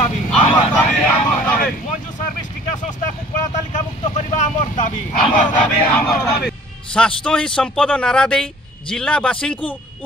দাবি আমার দাবি আমার দাবি মঞ্জু সার্ভিস ঠিকা সংস্থাকে কলা তালিকাভুক্ত করা আমার দাবি আমার দাবি আমার দাবি স্বাস্থ্য হি সম্পদ নারা দেই জিলাবাসী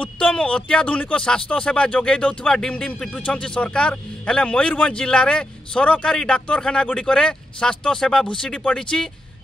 উত্তম অত্যাধুনিক স্বাস্থ্য সেবা যোগাই দেওয়া ডিমডিম পিটুছেন সরকার হলে ময়ূরভঞ্জ জেলার সরকারি ডাক্তারখানা গুড়িকরে স্বাস্থ্য সেবা ভুষুড়ি পড়ছে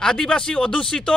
আদিবাসী অধ্যুষিত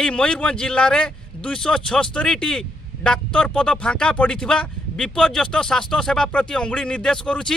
এই ময়ূরভঞ্জ জেলার দুইশো ছস্তরিটি ডাক্তার পদ ফাঁকা পড়ি বিপর্যস্ত স্বাস্থ্য সেবা প্রতি অঙ্গুড়ি নির্দেশ করুছি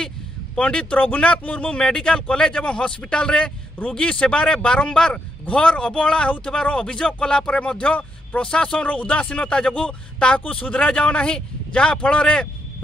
ପଣ୍ଡିତ ରଘୁନାଥ ମୁର୍ମୁ ମେଡ଼ିକାଲ କଲେଜ ଏବଂ ହସ୍ପିଟାଲରେ ରୋଗୀ ସେବାରେ ବାରମ୍ବାର ଘୋର ଅବହେଳା ହେଉଥିବାର ଅଭିଯୋଗ କଲାପରେ ମଧ୍ୟ ପ୍ରଶାସନର ଉଦାସୀନତା ଯୋଗୁଁ ତାହାକୁ ସୁଧରାଯାଉନାହିଁ ଯାହାଫଳରେ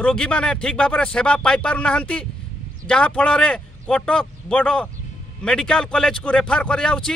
ରୋଗୀମାନେ ଠିକ୍ ଭାବରେ ସେବା ପାଇପାରୁନାହାନ୍ତି ଯାହାଫଳରେ କଟକ ବଡ଼ ମେଡ଼ିକାଲ କଲେଜକୁ ରେଫର କରାଯାଉଛି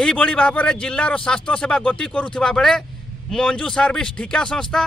ଏହିଭଳି ଭାବରେ ଜିଲ୍ଲାର ସ୍ୱାସ୍ଥ୍ୟ ସେବା ଗତି କରୁଥିବା ବେଳେ ମଞ୍ଜୁ ସର୍ଭିସ ଠିକା ସଂସ୍ଥା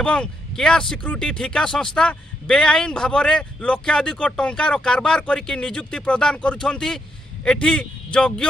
এবং কেয়ার সিক্ୟୁରିଟି ঠিକା ସଂସ୍ଥା ବେଆଇନ ଭାବରେ ଲକ୍ଷାଧିକ ଟଙ୍କାର କାରବାର କରିକି ନିଯୁକ୍ତି ପ୍ରଦାନ କରୁଛନ୍ତି ଏଠି ଯଜ୍ଞ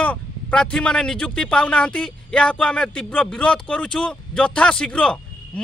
ପ୍ରାର୍ଥୀମାନେ ନିଯୁକ୍ତି ପାଉନାହାନ୍ତି ଏହାକୁ ଆମେ ତୀବ୍ର ବିରୋଧ କରୁଛୁ ଯଥାଶୀଘ୍ର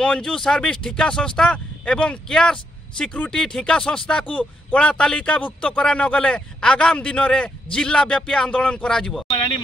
ମଞ୍ଜୁ ସର୍ଭିସ ଠିକା ସଂସ୍ଥା ଏବଂ କେୟାର ସିକ୍ୟୁରିଟି ଠିକା ସଂସ୍ଥାକୁ କଳା ତାଲିକାଭୁକ୍ତ କରାନଗଲେ ଆଗାମ ଦିନରେ ଜିଲ୍ଲାବ୍ୟାପୀ ଆନ୍ଦୋଳନ କରାଯିବ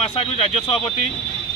ମାସାଗୁ ରାଜ୍ୟ ସଭାପତି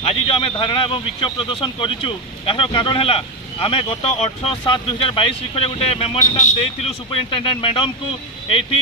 ଆଜି ଯେଉଁ ଆମେ ଧାରଣା ଏବଂ ବିକ୍ଷୋଭ ପ୍ରଦର୍ଶନ କରିଛୁ ଏହାର କାରଣ ହେଲା আমি গত অঠর সাত দুই হাজার বাইশ তারিখে গোটে মেমোরিয়াম দিয়েছিলু সুপরিনটেডেন্ট কু এইটি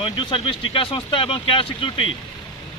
মঞ্জু সার্ভিস ঠিকা সংস্থা এবং কেয়ার সিকুরিটি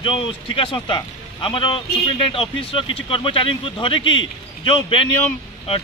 যে ঠিকা সংস্থা আমার সুপরিনটেডেন্ট অফিসর কিছু কর্মচারী ধরিকি যে বেনিয়ম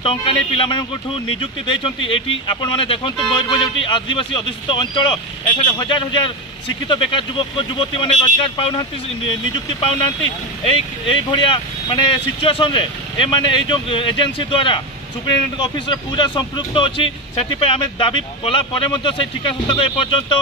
টঙ্কা নেই মানুষ নিযুক্তি দিয়েছেন এটি আপনার দেখুন ময়ূরভঞ্জ আদিবাসী অধ্যুষিত অঞ্চল এখানে হাজার হাজার শিক্ষিত বেକାର ଯୁବକ ଯୁବତୀମାନେ ରୋଜଗାର ପାଉନାହାନ୍ତି ନିଯୁକ୍ତି ପାଉନାହାନ୍ତି ଏଇ ଏଇଭଳିଆ ମାନେ ସିଚୁଏସନ୍ରେ ଏମାନେ ଏଇ ଯେଉଁ ଏଜେନ୍ସି ଦ୍ୱାରା ସୁପ୍ରିଟେଣ୍ଡେଣ୍ଟଙ୍କ ଅଫିସରେ ପୁରା ସମ୍ପୃକ୍ତ ଅଛି ସେଥିପାଇଁ ଆମେ ଦାବି କଲା ପରେ ମଧ୍ୟ ସେଇ ଠିକା ସଂସ୍ଥାକୁ ଏପର୍ଯ୍ୟନ୍ତ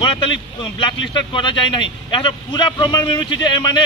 କଳାତାଲି ବ୍ଲାକ୍ ଲିଷ୍ଟେଡ୍ କରାଯାଇ ନାହିଁ ଏହାର ପୁରା ପ୍ରମାଣ ମିଳୁଛି ଯେ ଏମାନେ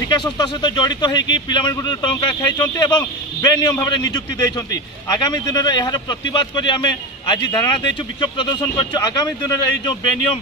ଠିକା ସଂସ୍ଥା ସହିତ ଜଡ଼ିତ ହୋଇକି ପିଲାମାନଙ୍କୁ ଟଙ୍କା ଖାଇଛନ୍ତି ଏବଂ বেনিয়ম ভাবে নিযুক্তি দিয়েছেন আগামী দিনের এর প্রতবাদ করে আমি আজ ধারণা দিয়েছি বিক্ষোভ প্রদর্শন করছু আগামী দিনের এই যে বেনিয়ম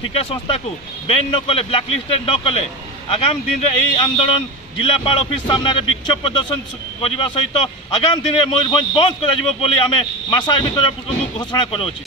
ঠিকা সংস্থা বেন নকলে ব্ল্যাকলিস্টেড নকলে আগামী দিনের এই আন্দোলন জেলাপাল অফিস সামনে বিক্ষোভ প্রদর্শন করা সহ আগামী দিনে ময়ূরভঞ্জ বন্ধ করা বলে আমি মাসা ভিতরে ঘোষণা করছি